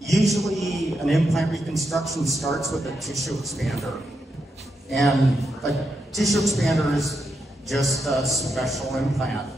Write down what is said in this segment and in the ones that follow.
Usually, an implant reconstruction starts with a tissue expander. And a tissue expander is just a special implant.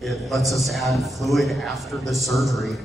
It lets us add fluid after the surgery.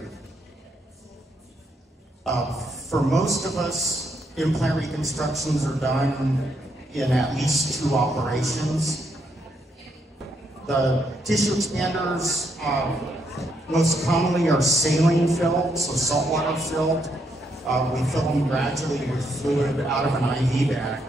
Uh, for most of us, implant reconstructions are done in at least two operations. The tissue expanders uh, most commonly are saline filled, so saltwater filled. Uh, we fill them gradually with fluid out of an IV bag.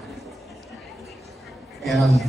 And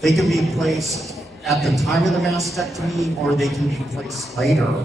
they can be placed at the time of the mastectomy or they can be placed later